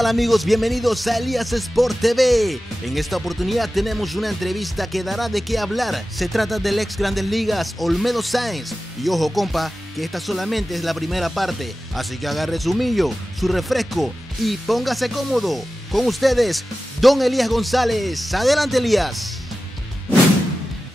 tal amigos? Bienvenidos a Elías Sport TV. En esta oportunidad tenemos una entrevista que dará de qué hablar. Se trata del ex Grandes Ligas Olmedo Sáenz. Y ojo compa, que esta solamente es la primera parte. Así que agarre su millo, su refresco y póngase cómodo. Con ustedes, Don Elías González. Adelante Elías.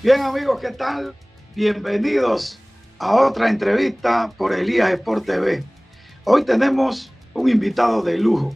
Bien amigos, ¿qué tal? Bienvenidos a otra entrevista por Elías Sport TV. Hoy tenemos un invitado de lujo,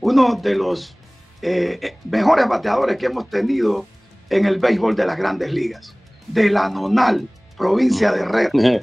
uno de los eh, mejores bateadores que hemos tenido en el béisbol de las grandes ligas, de la Nonal, provincia de Herrera.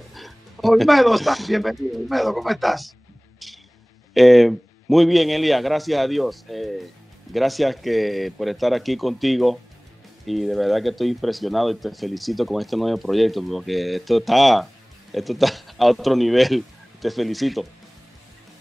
Olmedo, bienvenido. Olmedo, ¿cómo estás? Eh, muy bien, Elia, gracias a Dios. Eh, gracias que, por estar aquí contigo y de verdad que estoy impresionado y te felicito con este nuevo proyecto porque esto está, esto está a otro nivel. Te felicito.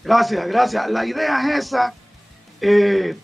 Gracias, gracias. La idea es esa, eh,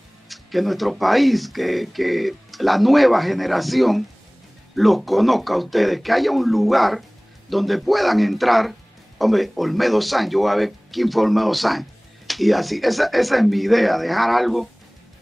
que nuestro país, que, la nueva generación los conozca a ustedes, que haya un lugar donde puedan entrar, hombre, Olmedo San, yo voy a ver quién fue Olmedo San. Y así, esa, esa es mi idea, dejar algo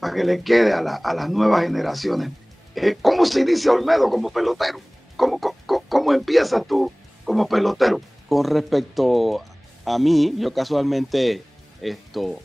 para que le quede a, las nuevas generaciones. Eh, ¿Cómo se inicia Olmedo como pelotero? ¿Cómo, cómo, cómo empiezas tú como pelotero? Con respecto a mí, yo casualmente esto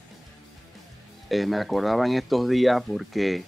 eh, me acordaba en estos días porque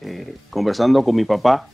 eh, conversando con mi papá,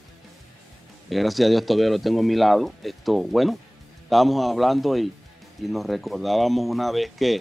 gracias a Dios todavía lo tengo a mi lado, esto, bueno, estábamos hablando y, nos recordábamos una vez que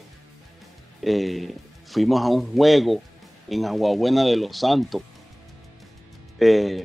eh, fuimos a un juego en Aguabuena de los Santos.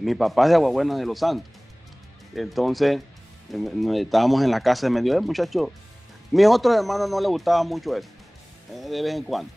mi papá es de Aguabuena de los Santos. Entonces, estábamos en la casa de medio, muchacho, mis otros hermanos no les gustaba mucho eso. Eh, de vez en cuando.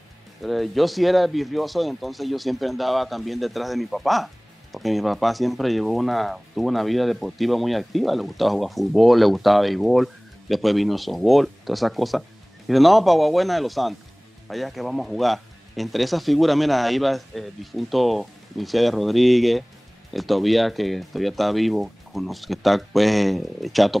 Pero yo sí era virrioso, entonces yo siempre andaba también detrás de mi papá, porque mi papá siempre llevó una, tuvo una vida deportiva muy activa, le gustaba jugar fútbol, le gustaba béisbol, después vino softball, todas esas cosas. Y dice, no, para Buena de los Santos, allá que vamos a jugar. Entre esas figuras, mira, ahí va el eh, difunto de Rodríguez, el todavía que todavía está vivo, con los que está pues Chato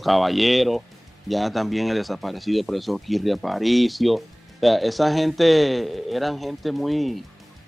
Caballero, ya también el desaparecido profesor Kirri Aparicio. Esa gente eran gente muy,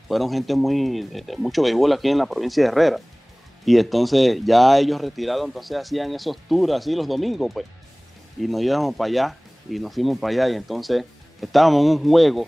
fueron gente muy, de, mucho béisbol aquí en la provincia de Herrera. Y entonces ya ellos retirados, entonces hacían esos tours así los domingos, pues. Y nos íbamos para allá y nos fuimos para allá y entonces estábamos en un juego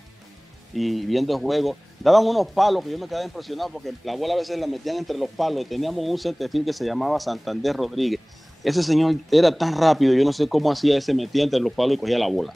y viendo el juego. Daban unos palos que yo me quedaba impresionado porque la bola a veces la metían entre los palos. Teníamos un centefil que se llamaba Santander Rodríguez ese señor era tan rápido, yo no sé cómo hacía ese metía entre los palos y cogía la bola.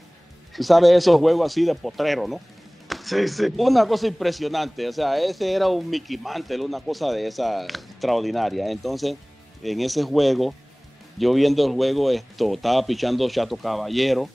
Tú sabes esos juegos así de potrero, ¿no? Sí, sí. Una cosa impresionante, o sea, ese era un Mickey Mantle, una cosa de esa extraordinaria. Entonces, en ese juego, yo viendo el juego, esto, estaba pichando Chato Caballero,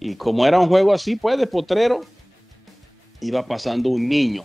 y como era un juego así, pues de potrero, iba pasando un niño.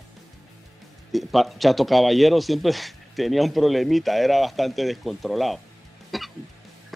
Chato Caballero siempre tenía un problemita, era bastante descontrolado.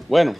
Bueno,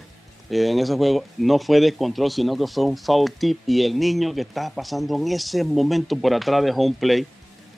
eh, en ese juego no fue descontrol, sino que fue un foul tip y el niño que estaba pasando en ese momento por atrás de home play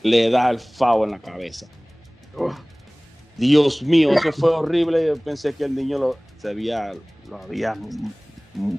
le da el foul en la cabeza. Dios mío, eso fue horrible. Yo pensé que el niño lo, se, había, lo había,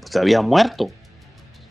se había muerto.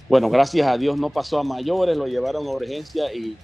Bueno, gracias a Dios no pasó a mayores, lo llevaron a urgencia y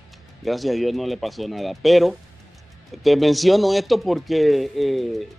gracias a Dios no le pasó nada. Pero te menciono esto porque eh,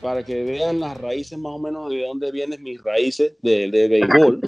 para que vean las raíces más o menos de dónde vienen mis raíces de, de béisbol.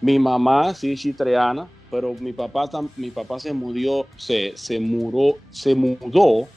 mi mamá, sí, chitreana, pero mi papá, mi papá se mudó, se, se, mudó, se mudó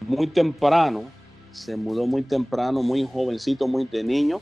muy temprano, se mudó muy temprano, muy jovencito, muy de niño.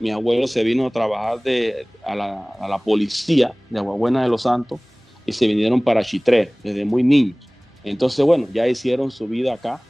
Mi abuelo se vino a trabajar de, a, la, a la policía de Aguabuena de los Santos y se vinieron para Chitré desde muy niños. Entonces, bueno, ya hicieron su vida acá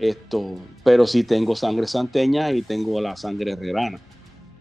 esto, pero sí tengo sangre santeña y tengo la sangre herrerana.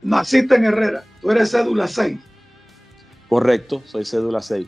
Naciste en Herrera, tú eres cédula 6. Correcto, soy cédula 6.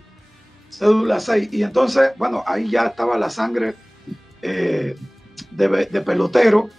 Cédula 6. Y entonces, bueno, ahí ya estaba la sangre eh, de, pelotero.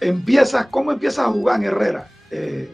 Empiezas, ¿Cómo empiezas a jugar en Herrera? Eh,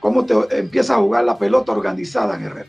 ¿Cómo te empiezas a jugar la pelota organizada en Herrera?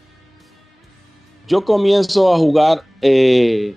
Yo comienzo a jugar eh,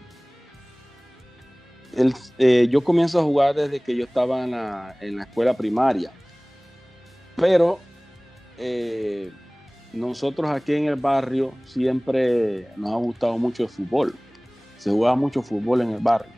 eh, yo comienzo a jugar desde que yo estaba en la, escuela primaria. Pero eh, nosotros aquí en el barrio siempre nos ha gustado mucho el fútbol. se jugaba mucho fútbol en el barrio.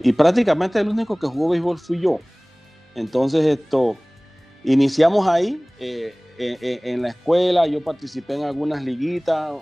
Y prácticamente el único que jugó béisbol fui yo. Entonces esto, iniciamos ahí eh, en, la escuela, yo participé en algunas liguitas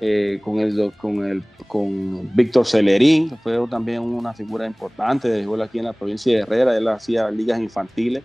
eh, con, el, con, el, con Víctor Celerín, que fue también una figura importante de aquí en la provincia de Herrera, él hacía ligas infantiles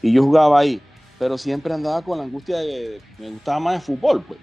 y yo jugaba ahí, pero siempre andaba con la angustia de me gustaba más el fútbol, pues.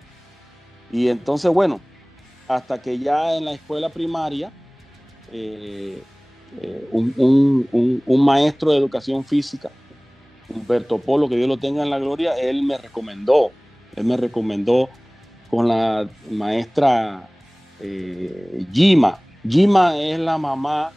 Y entonces, bueno, hasta que ya en la escuela primaria, eh, eh, un, maestro de educación física, Humberto Polo, que Dios lo tenga en la gloria, él me recomendó, él me recomendó con la maestra eh, Gima. Gima es la mamá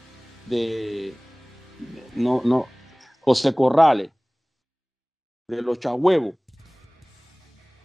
de, no, no, José Corrales, de los Chahuevos.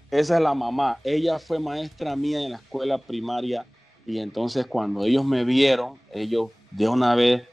Esa es la mamá. Ella fue maestra mía en la escuela primaria y entonces cuando ellos me vieron, ellos de una vez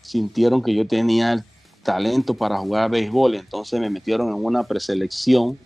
sintieron que yo tenía el talento para jugar béisbol, entonces me metieron en una preselección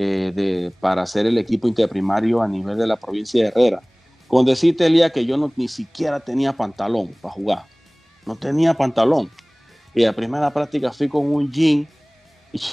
eh, de, para hacer el equipo interprimario a nivel de la provincia de Herrera. Con decirte, Elía, que yo ni siquiera tenía pantalón para jugar. No tenía pantalón. Y la primera práctica fui con un jean.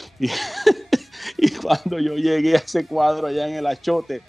Y, cuando yo llegué a ese cuadro allá en el achote,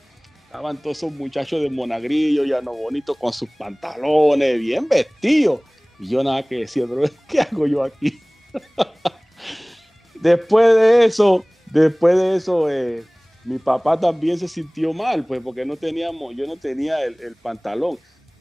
estaban todos esos muchachos de Monagrillo, ya no bonitos, con sus pantalones, bien vestidos. Y yo nada que decir, ¿qué hago yo aquí? después de eso, después de eso, eh, mi papá también se sintió mal, pues porque no teníamos, yo no tenía el, pantalón.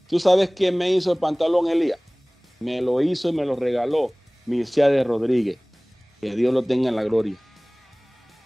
¿Tú sabes quién me hizo el pantalón, Elías? Me lo hizo y me lo regaló Mircea de Rodríguez. Que Dios lo tenga en la gloria.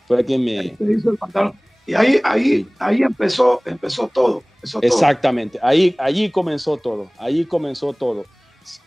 Fue quien me hizo el pantalón. Y ahí, ahí, ahí empezó, empezó todo. Exactamente. Ahí, allí comenzó todo. Allí comenzó todo.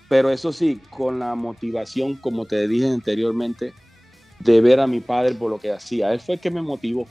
Pero eso sí, con la motivación, como te dije anteriormente, de ver a mi padre por lo que hacía. Él fue el que me motivó.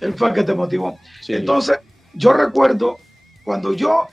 Él fue el que te motivó. Entonces, yo recuerdo cuando yo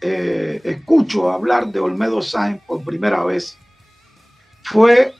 eh, escucho hablar de Olmedo Sainz por primera vez, fue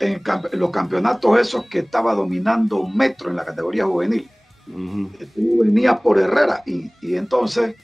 en, los campeonatos esos que estaba dominando Metro en la categoría juvenil. Tú venías por Herrera y, y entonces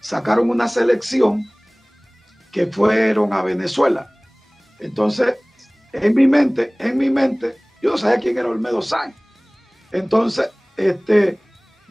sacaron una selección que fueron a Venezuela. Entonces, en mi mente, en mi mente, yo no sabía quién era Olmedo Sainz. Entonces, este,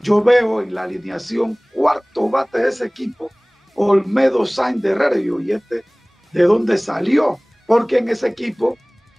yo veo en la alineación cuarto bate de ese equipo, Olmedo Sainz de Herrera. Y este, ¿de dónde salió? Porque en ese equipo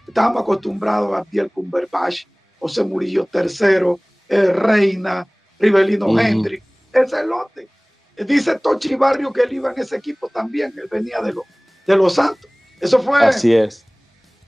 estábamos acostumbrados a Abdiel Cumberbatch, José Murillo III, Reina, Rivelino Hendry, ese lote. Dice Tochi Barrio que él iba en ese equipo también, él venía de, los de los Santos. Eso fue. Así es.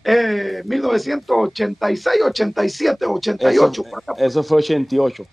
1986, 87, 88. Eso, fue 88.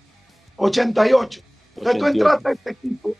88. Entonces tú entraste a este equipo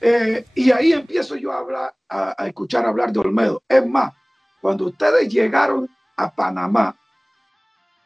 eh, y ahí empiezo yo a, hablar, a, a, escuchar hablar de Olmedo. Es más, cuando ustedes llegaron a Panamá,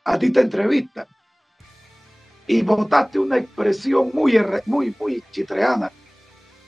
a ti te entrevistan y votaste una expresión muy, muy, muy chitreana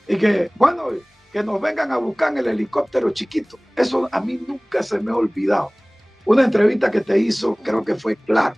y que, bueno, que nos vengan a buscar en el helicóptero chiquito. Eso a mí nunca se me ha olvidado. Una entrevista que te hizo, creo que fue claro,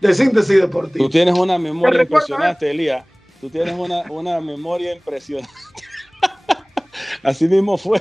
de síntesis deportiva. Tú tienes una memoria impresionante, Elías. Tú tienes una, una memoria impresionante. Así mismo fue.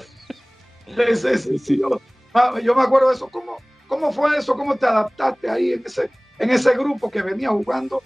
Sí, sí, sí. Yo, ah, yo, me acuerdo de eso. ¿Cómo, ¿Cómo fue eso? ¿Cómo te adaptaste ahí en ese, en ese grupo que venía jugando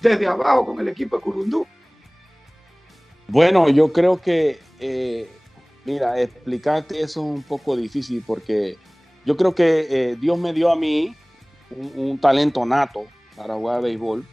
desde abajo con el equipo de Curundú? Bueno, yo creo que, eh, mira, explicarte eso es un poco difícil porque yo creo que eh, Dios me dio a mí un, talento nato para jugar béisbol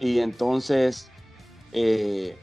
y entonces eh,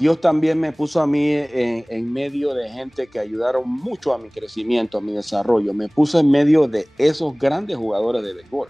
Dios también me puso a mí en, medio de gente que ayudaron mucho a mi crecimiento, a mi desarrollo. Me puso en medio de esos grandes jugadores de béisbol.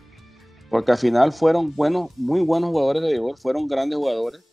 Porque al final fueron buenos, muy buenos jugadores de béisbol, fueron grandes jugadores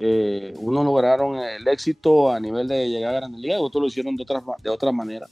eh, unos lograron el éxito a nivel de llegar a Grandes Ligas, otros lo hicieron de otra, de otra manera.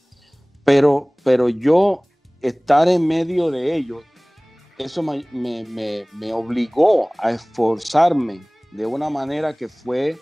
Pero, pero yo estar en medio de ellos, eso me, me, me, obligó a esforzarme de una manera que fue,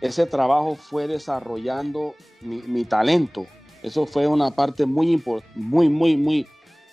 ese trabajo fue desarrollando mi, mi talento. Eso fue una parte muy, muy, muy, muy,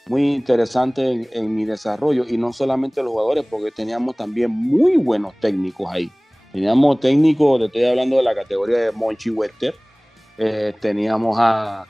muy interesante en, mi desarrollo. Y no solamente los jugadores, porque teníamos también muy buenos técnicos ahí Teníamos técnicos, te estoy hablando de la categoría de Monchi Wester. Eh, teníamos a,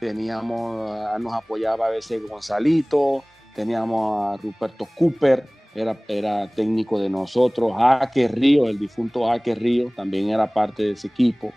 teníamos, nos apoyaba a veces Gonzalito, teníamos a Ruperto Cooper, era, era técnico de nosotros, Jaque Río, el difunto Jaque Río, también era parte de ese equipo.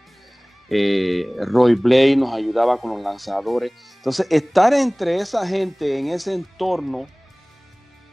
Eh, Roy Blay nos ayudaba con los lanzadores. Entonces, estar entre esa gente en ese entorno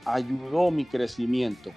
ayudó mi crecimiento.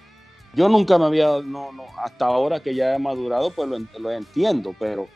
Yo nunca me había, no, no, hasta ahora que ya he madurado, pues lo, entiendo, pero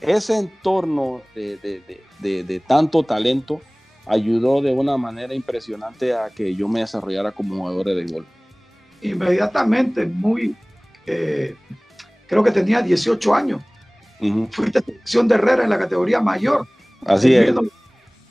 ese entorno de, tanto talento ayudó de una manera impresionante a que yo me desarrollara como jugador de béisbol. Inmediatamente, muy, eh, creo que tenía 18 años. Fuiste selección de Herrera en la categoría mayor. Así es.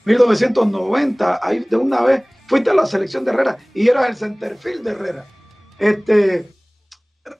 1990, ahí de una vez fuiste a la selección de Herrera y eras el centerfield de Herrera. Este,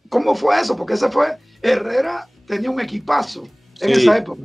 ¿Cómo fue eso? Porque ese fue, Herrera tenía un equipazo en esa época.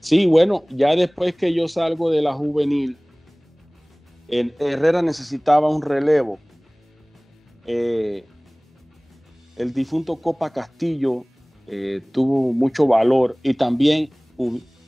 Sí, bueno, ya después que yo salgo de la juvenil, Herrera necesitaba un relevo. Eh, el difunto Copa Castillo eh, tuvo mucho valor y también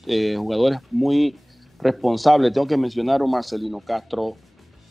eh, jugadores muy responsables. Tengo que mencionar a Marcelino Castro,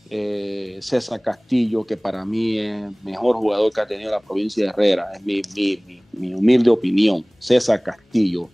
eh, César Castillo, que para mí es el mejor jugador que ha tenido la provincia de Herrera, es mi, mi, humilde opinión. César Castillo,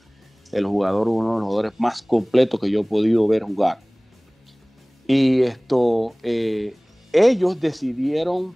el jugador, uno de los jugadores más completos que yo he podido ver jugar. Y esto, ellos decidieron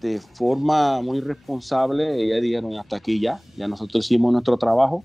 de forma muy responsable, ellas dijeron hasta aquí ya, ya nosotros hicimos nuestro trabajo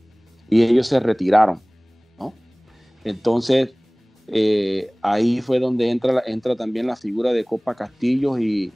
y ellos se retiraron. Entonces, eh, ahí fue donde entra, entra también la figura de Copa Castillo y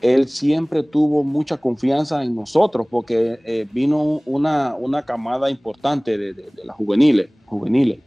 él siempre tuvo mucha confianza en nosotros porque eh, vino una, una, camada importante de, de, las juveniles, juveniles.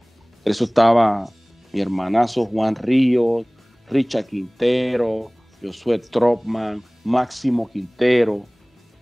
Eso estaba mi hermanazo Juan Ríos, Richard Quintero, Josué Tropman, Máximo Quintero.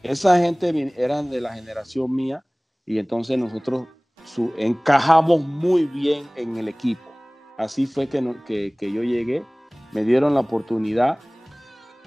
Esa gente eran de la generación mía y entonces nosotros encajamos muy bien en el equipo. Así fue que, que, yo llegué, me dieron la oportunidad.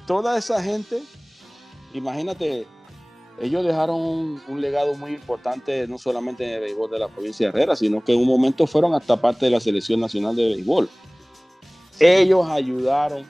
Toda esa gente, imagínate, ellos dejaron un, legado muy importante, no solamente en el béisbol de la provincia de Herrera, sino que en un momento fueron hasta parte de la selección nacional de béisbol. Ellos ayudaron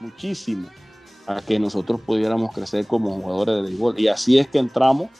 muchísimo a que nosotros pudiéramos crecer como jugadores de béisbol. Y así es que entramos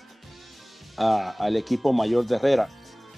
al equipo mayor de Herrera.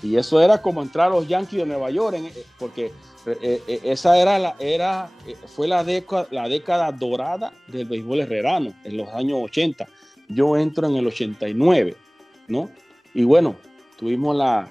Y eso era como entrar a los Yankees de Nueva York, eh, porque eh, eh, esa era la, era, fue la década, la década dorada del béisbol herrerano, en los años 80. Yo entro en el 89, ¿no? Y bueno, tuvimos la,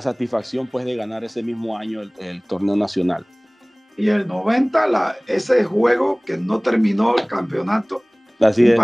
satisfacción pues de ganar ese mismo año el torneo nacional y el 90, la, ese juego que no terminó el campeonato. Así es.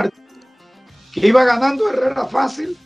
Que iba ganando Herrera fácil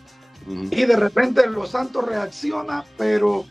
y de repente Los Santos reacciona, pero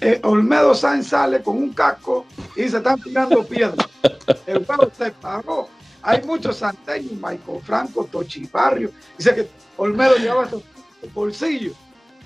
eh, Olmedo Sáenz sale con un casco y se están tirando piedras. el juego se pagó. Hay muchos santeños, Michael Franco, Tochi Barrio. Dice que Olmedo llevaba esos bolsillos.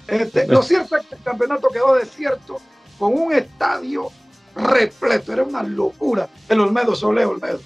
Este, lo cierto es que el campeonato quedó desierto con un estadio repleto, era una locura el Olmedo Sole Olmedo.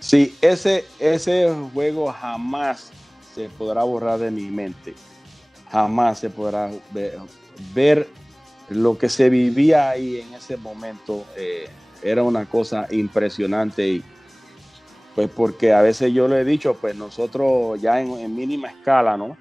Sí, ese, ese juego jamás se podrá borrar de mi mente. Jamás se podrá ver, lo que se vivía ahí en ese momento. Eh, era una cosa impresionante y pues porque a veces yo lo he dicho, pues nosotros ya en, mínima escala, ¿no?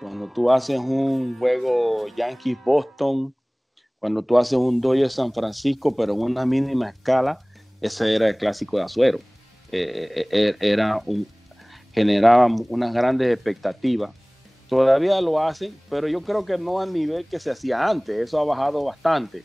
Cuando tú haces un juego Yankees Boston, cuando tú haces un Dodgers San Francisco, pero en una mínima escala, ese era el clásico de Azuero. Eh, eh, era un, generaba unas grandes expectativas. Todavía lo hacen, pero yo creo que no al nivel que se hacía antes. Eso ha bajado bastante.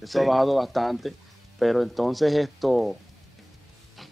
Eso ha bajado bastante. Pero entonces esto,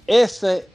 ese,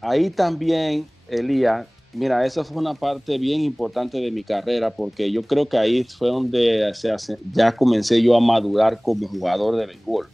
ahí también, Elías, Mira, esa fue una parte bien importante de mi carrera porque yo creo que ahí fue donde se ya comencé yo a madurar como jugador de béisbol.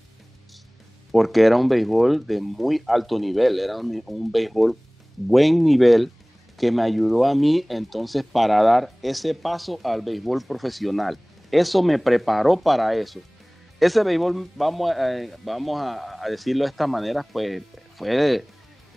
Porque era un béisbol de muy alto nivel, era un, un béisbol buen nivel que me ayudó a mí entonces para dar ese paso al béisbol profesional. Eso me preparó para eso. Ese béisbol, vamos, vamos a, a decirlo de esta manera, pues fue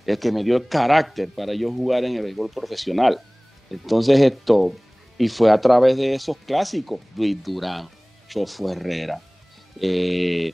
el que me dio el carácter para yo jugar en el béisbol profesional. Entonces esto, y fue a través de esos clásicos, Luis Durán, Chofo Herrera, eh,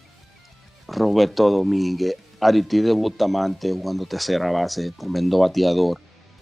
Roberto Domínguez, Aritide Bustamante jugando tercera base, tremendo bateador.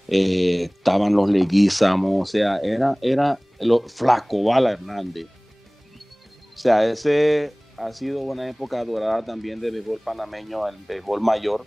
Eh, estaban los Leguizamos, o sea, era, era lo, Flaco Bala Hernández. O sea, ese ha sido una época dorada también de béisbol panameño, el béisbol mayor,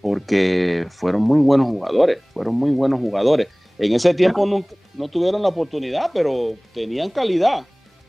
porque fueron muy buenos jugadores, fueron muy buenos jugadores. En ese tiempo no, no tuvieron la oportunidad, pero tenían calidad.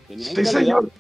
Tenían sí, señor.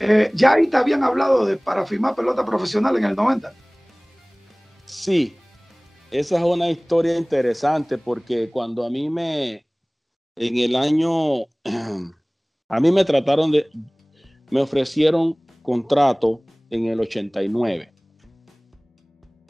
Eh, ya ahí te habían hablado de para firmar pelota profesional en el 90. Sí, esa es una historia interesante porque cuando a mí me, en el año, a mí me trataron de, me ofrecieron contrato en el 89,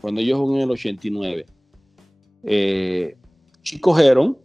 cuando yo jugué en el 89. Eh, Chico Heron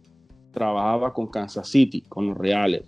trabajaba con Kansas City, con los Reales.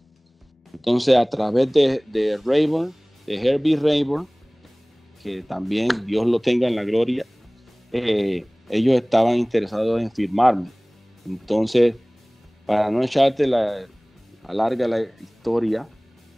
Entonces, a través de, de Rayburn, de Herbie Rayburn, que también Dios lo tenga en la gloria, eh, ellos estaban interesados en firmarme. Entonces, para no echarte la, larga la historia,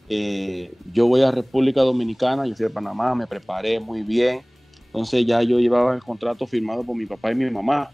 eh, yo voy a República Dominicana, yo fui a Panamá, me preparé muy bien. Entonces ya yo llevaba el contrato firmado por mi papá y mi mamá.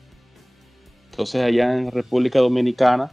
Entonces allá en República Dominicana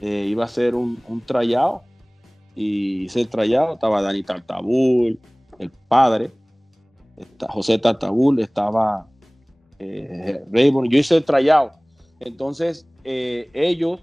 eh, iba a ser un, un trayado y hice el trayado. Estaba Dani Tartabul, el padre, José Tartabul, estaba eh. Yo hice el trayado. Entonces eh, ellos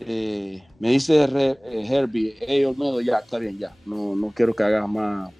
eh, me dice Herbie, hey Olmedo, ya está bien, ya. No, no quiero que hagas más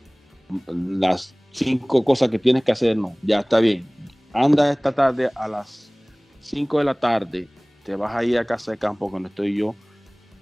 las cinco cosas que tienes que hacer, no, ya está bien. Anda esta tarde a las 5 de la tarde, te vas a ir a casa de campo cuando estoy yo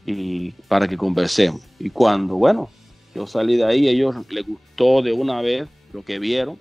y para que conversemos. Y cuando, bueno, yo salí de ahí, ellos les gustó de una vez lo que vieron.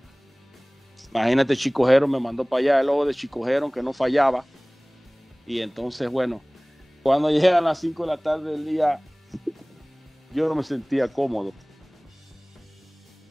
Imagínate, Chicojero me mandó para allá el ojo de Chicojero que no fallaba. Y entonces, bueno, cuando llegan las 5 de la tarde del día, yo no me sentía cómodo.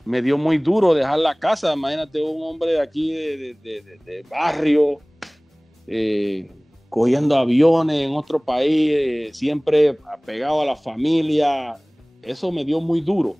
Me dio muy duro dejar la casa. Imagínate un hombre de aquí, de, de barrio, eh, cogiendo aviones en otro país, eh, siempre apegado a la familia. Eso me dio muy duro.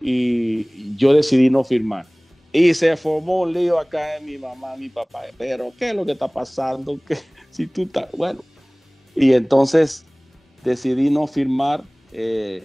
Y yo decidí no firmar. Y se formó un lío acá en mi mamá, mi papá. Pero, ¿qué es lo que está pasando? que Si tú estás, bueno. Y entonces decidí no firmar. Eh,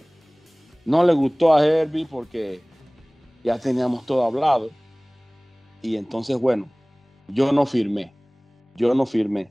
no le gustó a Herbie porque ya teníamos todo hablado. Y entonces, bueno, yo no firmé yo no firmé.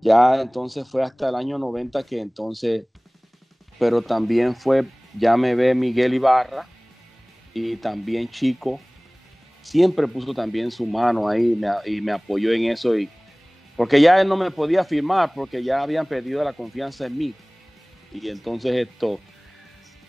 Ya entonces fue hasta el año 90 que entonces, pero también fue, ya me ve Miguel Ibarra y también Chico, siempre puso también su mano ahí y me apoyó en eso y porque ya él no me podía firmar porque ya habían perdido la confianza en mí. Y entonces esto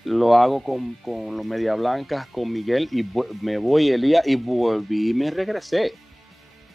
lo hago con, con los Media Blancas, con Miguel, y me voy Elías y volví y me regresé.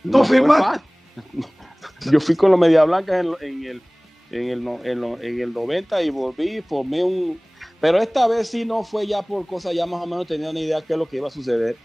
No, no firmaste. Yo fui con los Media Blancas en, el, en, el, en, el 90 y volví, formé un... Pero esta vez sí no fue ya por cosas, ya más o menos tenía una idea de qué es lo que iba a suceder.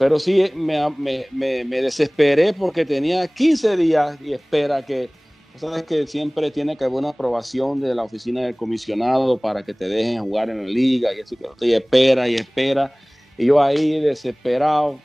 Pero sí me, me, me, desesperé porque tenía 15 días y espera que, sabes que siempre tiene que haber una aprobación de la oficina del comisionado para que te dejen jugar en la liga y eso y espera y espera. Y yo ahí desesperado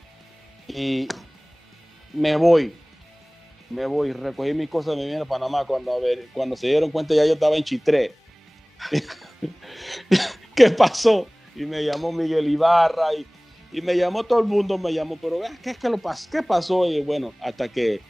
y me voy me voy, recogí mis cosas, me vine a Panamá. Cuando, a ver, cuando se dieron cuenta, ya yo estaba en Chitré. ¿Qué pasó? Y me llamó Miguel Ibarra y, y, me llamó todo el mundo, me llamó, pero ¿qué es que lo pasó? ¿Qué pasó? Y bueno, hasta que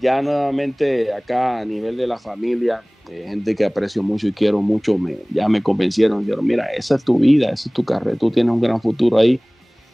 ya nuevamente acá a nivel de la familia, eh, gente que aprecio mucho y quiero mucho, me, ya me convencieron, dijeron, mira, esa es tu vida, esa es tu carrera, tú tienes un gran futuro ahí.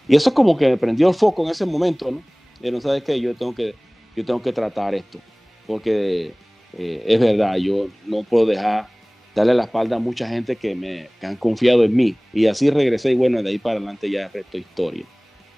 Y eso como que me prendió el foco en ese momento, ¿no? Y sabes qué, yo tengo que yo tengo que tratar esto, porque eh, es verdad, yo no puedo dejar darle la espalda a mucha gente que me han confiado en mí. Y así regresé y bueno, de ahí para adelante ya es resto historia.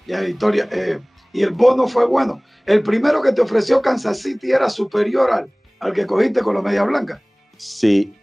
Ya historia. Eh, y el bono fue bueno. El primero que te ofreció Kansas City era superior al, al que cogiste con los Media Blanca. Sí,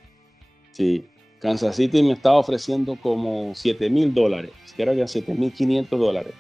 sí. Kansas City me estaba ofreciendo como 7 mil dólares, que era ya 7 mil 500 dólares.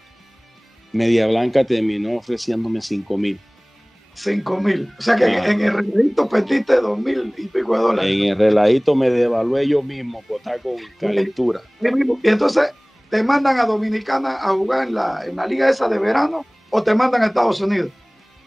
Media Blanca terminó ofreciéndome 5 mil. 5 mil. O sea que en el relajito perdiste dos mil y pico de dólares. En el relajito me devalué yo mismo por estar con calentura. Y entonces te mandan a Dominicana a jugar en la, en la liga esa de verano o te mandan a Estados Unidos.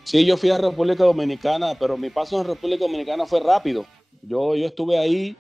Sí, yo fui a República Dominicana, pero mi paso en República Dominicana fue rápido. Yo, yo estuve ahí,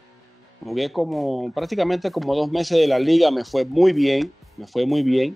jugué como prácticamente como dos meses de la liga, me fue muy bien, me fue muy bien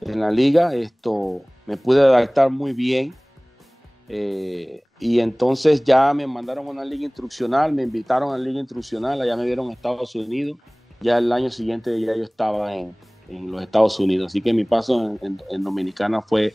en la liga, esto me pude adaptar muy bien. Eh, y entonces ya me mandaron a una liga instruccional, me invitaron a la liga instruccional, allá me dieron a Estados Unidos. Ya el año siguiente ya yo estaba en, en los Estados Unidos. Así que mi paso en, Dominicana fue,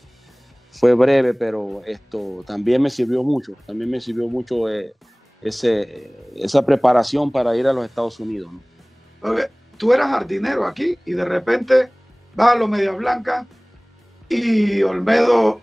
fue breve, pero esto también me sirvió mucho. También me sirvió mucho eh, ese, esa preparación para ir a los Estados Unidos. Tú eras jardinero aquí y de repente vas a los Medias Blancas y Olmedo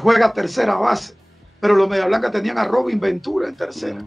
juega tercera base, pero los Media Blancas tenían a Robin Ventura en tercera.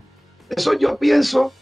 Eso yo pienso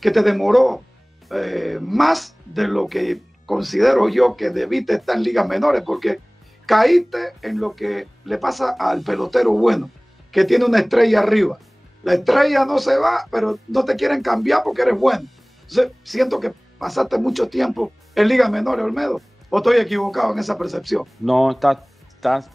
que te demoró eh, más de lo que considero yo que debiste estar en ligas menores, porque caíste en lo que le pasa al pelotero bueno, que tiene una estrella arriba. La estrella no se va, pero no te quieren cambiar porque eres bueno. Entonces, siento que pasaste mucho tiempo en ligas menores, Olmedo. ¿O estoy equivocado en esa percepción? No, estás, estás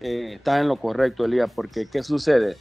eh, está en lo correcto, Elías, porque ¿qué sucede?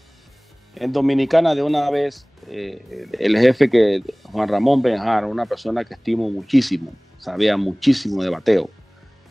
En Dominicana de una vez, eh, el jefe que Juan Ramón Benjar, una persona que estimo muchísimo, sabía muchísimo de bateo,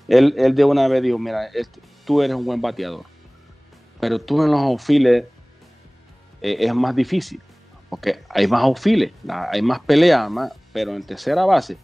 él, él de una vez dijo, mira, este, tú eres un buen bateador, pero tú en los outfields eh, es más difícil, porque hay más outfields, hay más peleas, más, pero en tercera base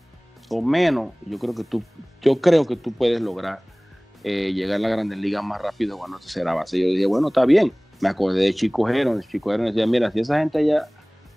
o menos, yo creo que tú, yo creo que tú puedes lograr eh, llegar a la Grandes Ligas más rápido cuando tercera base. Yo dije, bueno, está bien. Me acordé de Chico Jero. Chico Jero decía, mira, si esa gente allá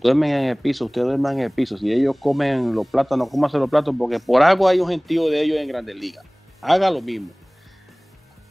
duermen en el piso, ustedes duermen en el piso. Si ellos comen los platos, no coman los platos, porque por algo hay un gentío de ellos en Grandes Ligas. Haga lo mismo.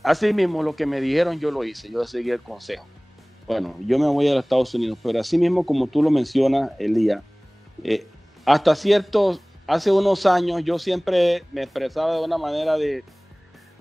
Así mismo, lo que me dijeron, yo lo hice. Yo seguí el consejo. Bueno, yo me voy a los Estados Unidos, pero así mismo, como tú lo mencionas, Elías, eh, hasta ciertos, hace unos años, yo siempre me expresaba de una manera de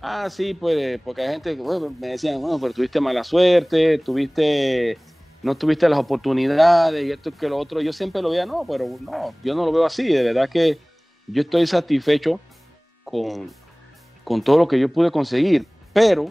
ah, sí, pues, porque hay gente que me decían, bueno, pero tuviste mala suerte, tuviste, no tuviste las oportunidades y esto que lo otro. Yo siempre lo veía, no, pero no, yo no lo veo así. De verdad que yo estoy satisfecho con, con todo lo que yo pude conseguir. Pero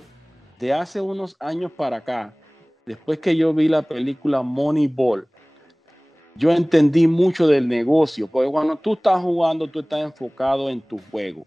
de hace unos años para acá, después que yo vi la película Moneyball, yo entendí mucho del negocio, porque cuando tú estás jugando, tú estás enfocado en tu juego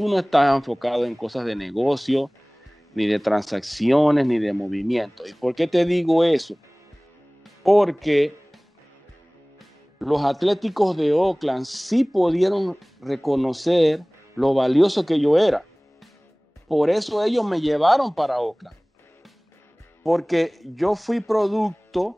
tú no estás enfocado en cosas de negocio, ni de transacciones, ni de movimiento. ¿Y por qué te digo eso? Porque los atléticos de Oakland sí pudieron reconocer lo valioso que yo era. Por eso ellos me llevaron para Oakland. Porque yo fui producto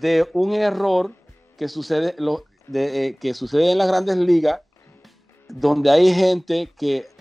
de un error que sucede, eh, que sucede en las grandes ligas, donde hay gente que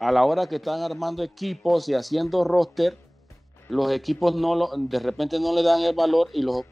a la hora que están armando equipos y haciendo roster, los equipos no lo, de repente no le dan el valor y no,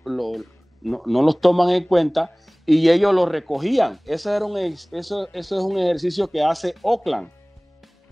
los toman en cuenta y ellos lo recogían. Eso, era un, eso, eso es un ejercicio que hace Oakland.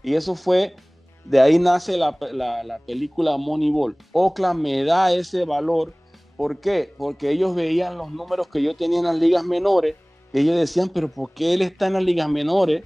Y eso fue, de ahí nace la, la, película Moneyball. Oakland me da ese valor. ¿Por qué? Porque ellos veían los números que yo tenía en las ligas menores. Y ellos decían, pero ¿por qué él está en las ligas menores?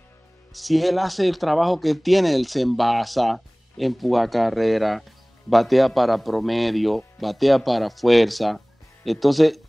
Si él hace el trabajo que tiene, él se envasa, empuja carrera, batea para promedio, batea para fuerza. Entonces,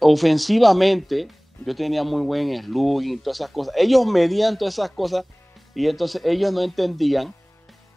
ofensivamente, yo tenía muy buen slugging, todas esas cosas. Ellos medían todas esas cosas y entonces ellos no entendían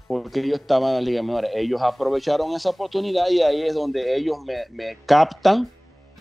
por qué yo estaba en la Liga Menor. Ellos aprovecharon esa oportunidad y ahí es donde ellos me, me captan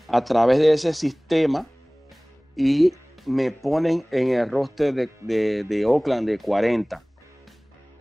a través de ese sistema y me ponen en el roster de, de, Oakland de 40.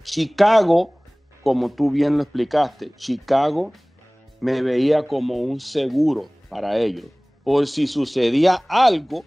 Chicago, como tú bien lo explicaste, Chicago me veía como un seguro para ellos. Por si sucedía algo,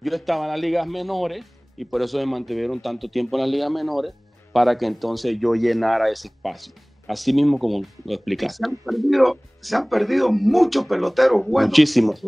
yo estaba en las ligas menores y por eso me mantuvieron tanto tiempo en las ligas menores para que entonces yo llenara ese espacio. Así mismo como lo explicaste. Se han perdido, se han perdido muchos peloteros buenos. Muchísimos.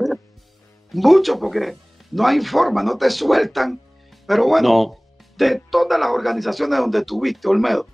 Muchos, porque no hay forma, no te sueltan. Pero bueno, de todas las organizaciones donde tuviste, Olmedo,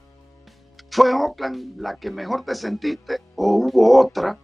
¿fue Oakland la que mejor te sentiste o hubo otra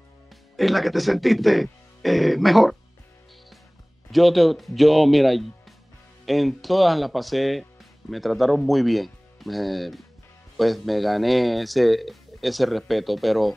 en la que te sentiste eh, mejor? Yo, te, yo, mira, en todas las pasé, me trataron muy bien. pues me gané ese, ese respeto, pero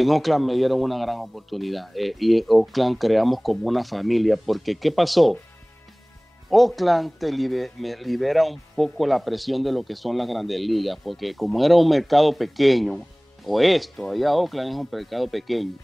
en Oakland me dieron una gran oportunidad. Eh, y Oakland creamos como una familia, porque ¿qué pasó? Oakland te me libera un poco la presión de lo que son las grandes ligas, porque como era un mercado pequeño, o esto, allá Oakland es un mercado pequeño,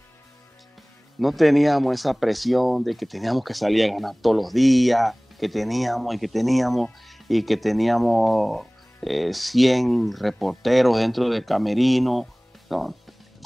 no teníamos esa presión de que teníamos que salir a ganar todos los días, que teníamos y que teníamos y que teníamos 100 eh, reporteros dentro del camerino. No,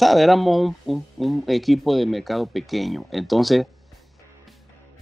Éramos un, equipo de mercado pequeño. Entonces,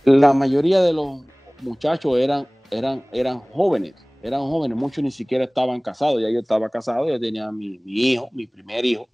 la mayoría de los muchachos eran, eran, eran jóvenes, eran jóvenes, muchos ni siquiera estaban casados, ya yo estaba casado, ya tenía mi, hijo, mi primer hijo.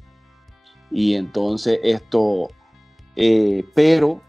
Y entonces esto, eh, pero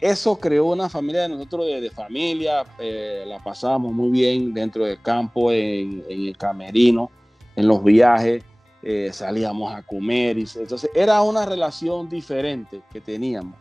eso creó una familia de nosotros de, familia, eh, la pasábamos muy bien dentro del campo, en, el camerino, en los viajes, eh, salíamos a comer. Y, entonces era una relación diferente que teníamos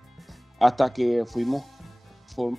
hasta que fuimos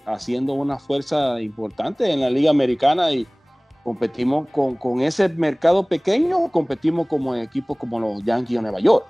haciendo una fuerza importante en la Liga Americana y competimos con, con ese mercado pequeño, competimos como equipos como los Yankees de Nueva York.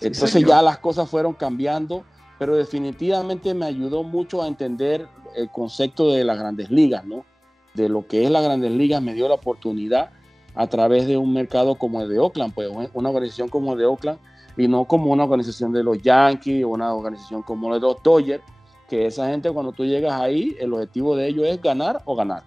Entonces ya las cosas fueron cambiando pero definitivamente me ayudó mucho a entender el concepto de las grandes ligas, ¿no? De lo que es las grandes ligas, me dio la oportunidad a través de un mercado como el de Oakland, pues una organización como el de Oakland, y no como una organización de los Yankees o una organización como la de los Dodgers, que esa gente cuando tú llegas ahí, el objetivo de ellos es ganar o ganar.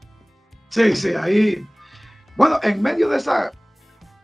Sí, sí, ahí. Bueno, en medio de esa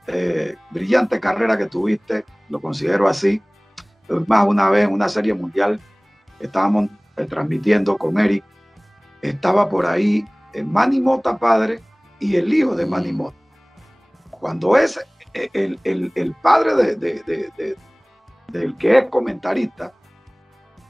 eh, brillante carrera que tuviste, lo considero así, más una vez en una serie mundial estábamos eh, transmitiendo con Eric. Estaba por ahí el Manny Mota padre y el hijo de Manny Mota. Cuando es eh, el, padre de, del que es comentarista,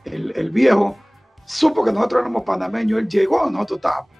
el, viejo, supo que nosotros éramos panameños, él llegó, nosotros estábamos.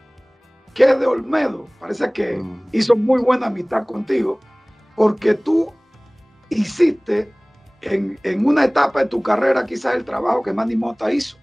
Que es de Olmedo, parece que mm. hizo muy buena amistad contigo, porque tú hiciste en, una etapa de tu carrera, quizás el trabajo que Manny Mota hizo,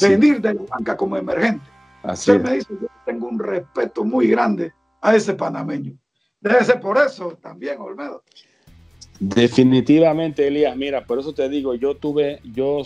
venir de la banca como emergente. Así me dice, yo tengo un respeto muy grande a ese panameño. Debe ser por eso también, Olmedo. Definitivamente, Elías, mira, por eso te digo, yo tuve, yo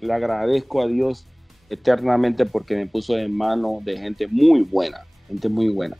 le agradezco a Dios eternamente porque me puso en manos de gente muy buena, gente muy buena,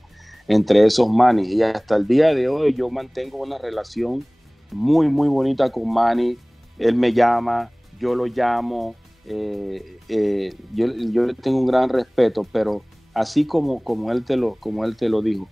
entre esos manis. Y hasta el día de hoy yo mantengo una relación muy, muy bonita con Manny. Él me llama, yo lo llamo, eh, eh, yo, yo, le tengo un gran respeto, pero así como, como, él te lo, como él te lo dijo,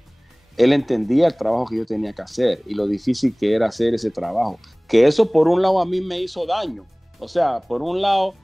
él entendía el trabajo que yo tenía que hacer y lo difícil que era hacer ese trabajo. Que eso por un lado a mí me hizo daño. O sea, por un lado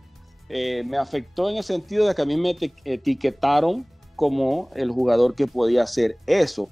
eh, me afectó en el sentido de que a mí me etiquetaron como el jugador que podía hacer eso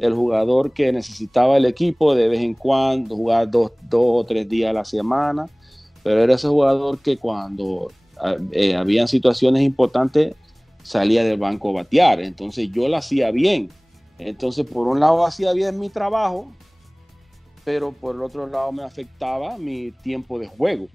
el jugador que necesitaba el equipo de vez en cuando, jugar dos, o tres días a la semana, pero era ese jugador que cuando ah, eh, habían situaciones importantes salía del banco a batear, entonces yo lo hacía bien, entonces por un lado hacía bien mi trabajo, pero por el otro lado me afectaba mi tiempo de juego,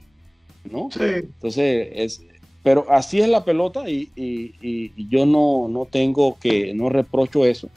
¿no? Entonces, es, pero así es la pelota y, y yo no, no tengo que, no reprocho eso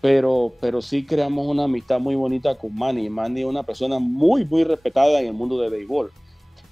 pero, pero sí creamos una amistad muy bonita con Manny. Manny es una persona muy, muy respetada en el mundo de béisbol.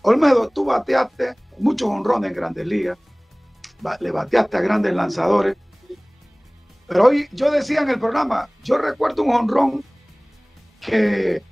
Olmedo, tú bateaste muchos honrones en grandes ligas, le bateaste a grandes lanzadores, pero hoy yo decía en el programa, yo recuerdo un honrón que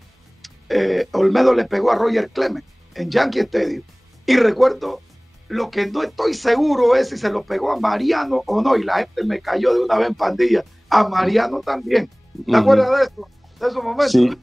eh, Olmedo le pegó a Roger Clemens en Yankee Stadium. Y recuerdo lo que no estoy seguro es si se lo pegó a Mariano o no, y la gente me cayó de una vez en pandilla a Mariano también. ¿Te acuerdas de eso? De esos momentos. Sí,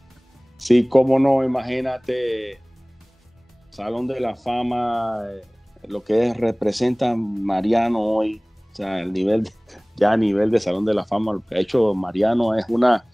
sí, cómo no, imagínate, Salón de la Fama, eh, lo que representa Mariano hoy, o sea, el nivel, ya a nivel de Salón de la Fama, lo que ha hecho Mariano es una,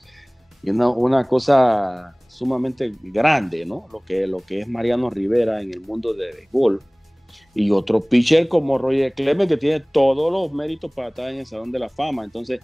una, una cosa sumamente grande, ¿no? Lo que, lo que es Mariano Rivera en el mundo de béisbol. Y otro pitcher como Roger Clemens, que tiene todos los méritos para estar en el Salón de la Fama. Entonces,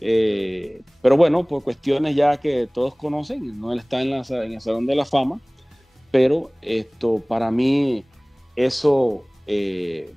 eh, pero bueno, por cuestiones ya que todos conocen, no él está en, la, en el Salón de la Fama, pero esto para mí eso eh,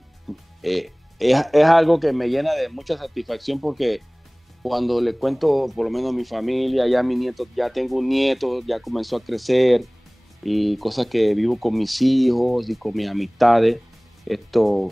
eh, es, es, algo que me llena de mucha satisfacción porque cuando le cuento por lo menos a mi familia, ya mi nieto, ya tengo un nieto, ya comenzó a crecer y cosas que vivo con mis hijos y con mis amistades, esto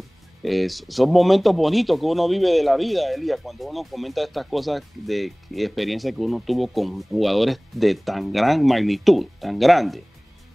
son momentos bonitos que uno vive de la vida, Elías, cuando uno comenta estas cosas de experiencia que uno tuvo con jugadores de tan gran magnitud, tan grande.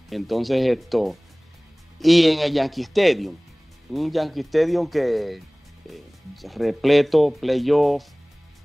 Entonces esto, y en el Yankee Stadium, un Yankee Stadium que eh, repleto, playoff,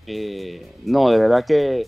eh, no, de verdad que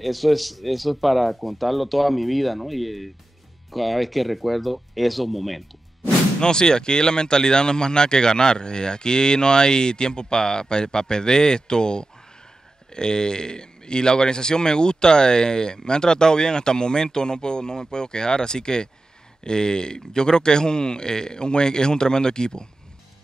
eso es, eso es para contarlo toda mi vida, ¿no? Y eh, cada vez que recuerdo esos momentos. No, sí, aquí la mentalidad no es más nada que ganar. Eh, aquí no hay tiempo para perder esto. Y la organización me gusta, me han tratado bien hasta el momento, no, puedo, no me puedo quejar, así que yo creo que es un, un, es un tremendo equipo.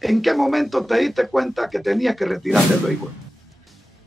¿En qué momento te diste cuenta que tenías que retirarte del béisbol?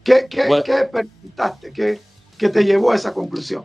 ¿Qué, qué, ¿qué ¿Qué, ¿Qué te llevó a esa conclusión?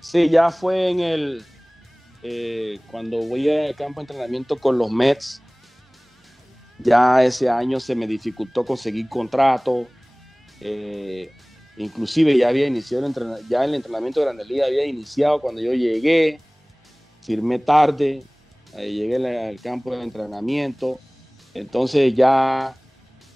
Sí, ya fue en el eh, cuando voy al campo de entrenamiento con los Mets, ya ese año se me dificultó conseguir contrato. Eh, inclusive ya había iniciado el ya el entrenamiento de Grandes Ligas había iniciado cuando yo llegué, firmé tarde, llegué al campo de entrenamiento, entonces ya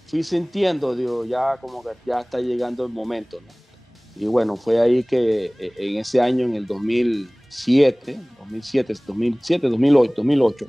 fui sintiendo, digo, ya como que ya está llegando el momento, Y bueno, fue ahí que eh, en ese año, en el 2000, 2007, 2007, 2007, 2008, 2008,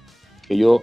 que yo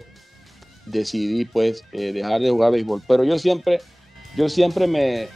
decidí pues eh, dejar de jugar béisbol. Pero yo siempre, yo siempre me,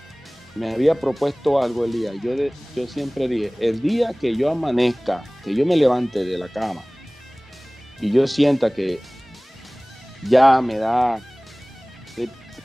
me había propuesto algo el día. Yo, yo siempre dije, el día que yo amanezca, que yo me levante de la cama y yo sienta que ya me da,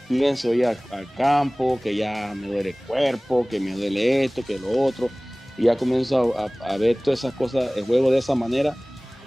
pienso ir al, campo, que ya me duele el cuerpo, que me duele esto, que lo otro, y ya comienzo a, ver todas esas cosas, el juego de esa manera,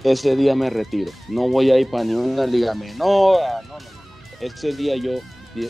ese día me retiro. No voy a ir para ninguna liga menor, ah, no, no, no. Ese día yo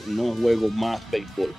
no juego más béisbol.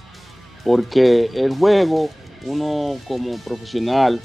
Porque el juego, uno como profesional,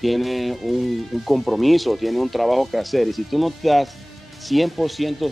tiene un, un, compromiso, tiene un trabajo que hacer. Y si tú no das 100%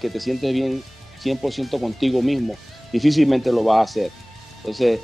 que te sientes bien, 100% contigo mismo, difícilmente lo vas a hacer. Entonces,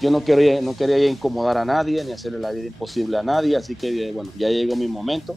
yo no quería, no quería incomodar a nadie ni hacerle la vida imposible a nadie, así que bueno, ya llegó mi momento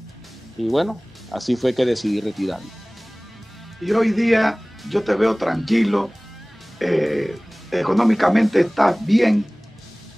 y bueno, así fue que decidí retirarme. Y hoy día yo te veo tranquilo, eh, económicamente estás bien,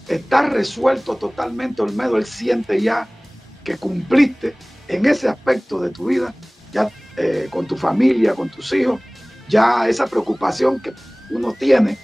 estás resuelto totalmente, Olmedo, él siente ya que cumpliste en ese aspecto de tu vida, ya eh, con tu familia, con tus hijos, ya esa preocupación que uno tiene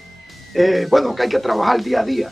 eh, bueno, que hay que trabajar día a día.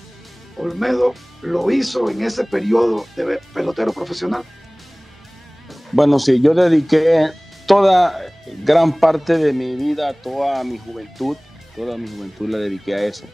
Olmedo lo hizo en ese periodo de pelotero profesional. Bueno, sí, yo dediqué toda, gran parte de mi vida, toda mi juventud, toda mi juventud la dediqué a eso.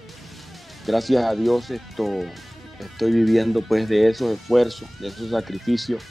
Gracias a Dios esto, estoy viviendo pues de esos esfuerzos, de esos sacrificios.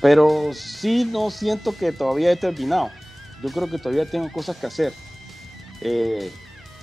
Pero sí no siento que todavía he terminado. Yo creo que todavía tengo cosas que hacer. Eh,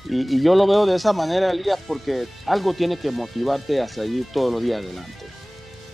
y, yo lo veo de esa manera, Elías, porque algo tiene que motivarte a seguir todos los días adelante.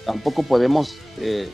Tampoco podemos eh,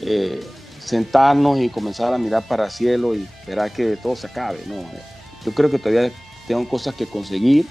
eh, sentarnos y comenzar a mirar para el cielo y esperar que todo se acabe. No, yo creo que todavía tengo cosas que conseguir.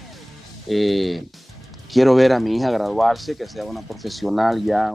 Quiero ver a mi hija graduarse, que sea una profesional ya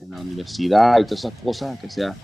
en la universidad y todas esas cosas, que sea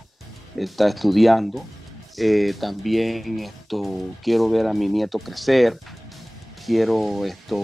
está estudiando. también esto quiero ver a mi nieto crecer quiero esto,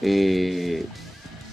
eh,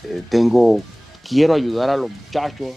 eh, tengo, quiero ayudar a los muchachos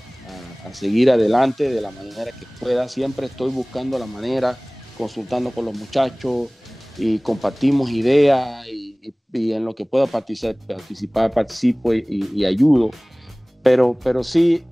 a, seguir adelante de la manera que pueda. Siempre estoy buscando la manera, consultando con los muchachos y compartimos ideas y, en lo que pueda participar participo y, ayudo. Pero, pero sí,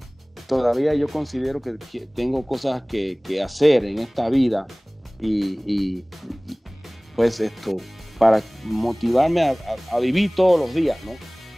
todavía yo considero que, tengo cosas que, hacer en esta vida y pues esto, para motivarme a, vivir todos los días, ¿no?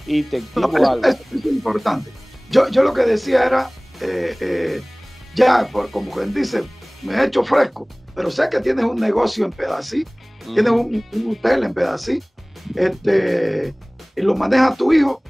Y te digo algo. Es, importante. Yo, yo lo que decía era, eh, eh, ya, por, como quien dice, me he hecho fresco, pero sé que tienes un negocio en Pedací, tienes un, hotel en Pedací, este, y lo maneja tu hijo.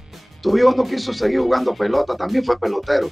Tu hijo no quiso seguir jugando pelota, también fue pelotero.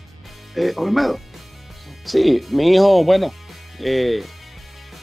Eh, Olmedo. Sí, mi hijo, bueno, eh,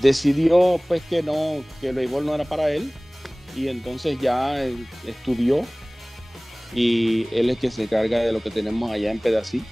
decidió pues que no, que el béisbol no era para él y entonces ya estudió y él es que se carga de lo que tenemos allá en Pedací.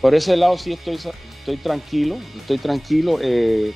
Por ese lado sí estoy, estoy tranquilo, estoy tranquilo. Eh,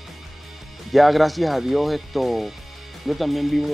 ya gracias a Dios esto, yo también vivo,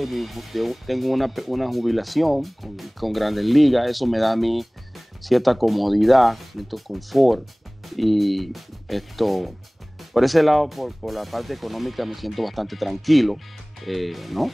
tengo una, una jubilación con, con, Grandes Ligas, eso me da a mí cierta comodidad, cierto confort y esto, por ese lado, por, por la parte económica me siento bastante tranquilo, eh, ¿no?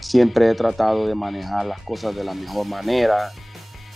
Siempre he tratado de manejar las cosas de la mejor manera,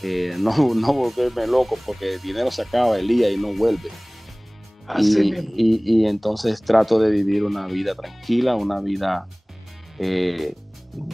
eh, no, no volverme loco porque el dinero se acaba el día y no vuelve. y, entonces trato de vivir una vida tranquila, una vida eh,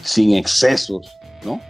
sin excesos, ¿no?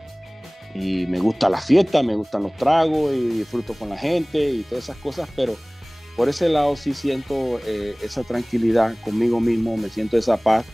Y me gusta la fiesta, me gustan los tragos y disfruto con la gente y todas esas cosas, pero por ese lado sí siento eh, esa tranquilidad conmigo mismo, me siento esa paz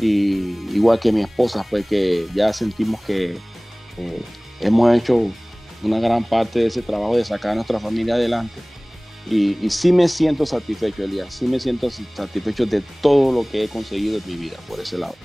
y igual que mi esposa, pues que ya sentimos que hemos hecho una gran parte de ese trabajo de sacar a nuestra familia adelante. Y, y sí me siento satisfecho, Elías, sí me siento satisfecho de todo lo que he conseguido en mi vida por ese lado.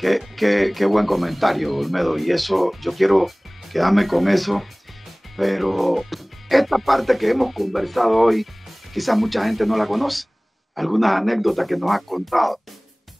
Qué, qué, qué buen comentario, Olmedo, y eso yo quiero quedarme con eso, pero esta parte que hemos conversado hoy, quizás mucha gente no la conoce, algunas anécdotas que nos has contado,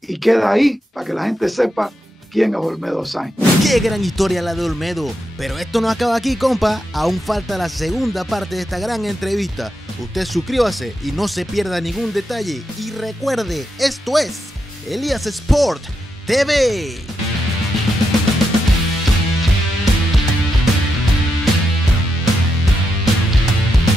y queda ahí para que la gente sepa quién es Olmedo Sainz. Qué gran historia la de Olmedo. Pero esto no acaba aquí, compa. Aún falta la segunda parte de esta gran entrevista. Usted suscríbase y no se pierda ningún detalle. Y recuerde, esto es Elías Sport TV.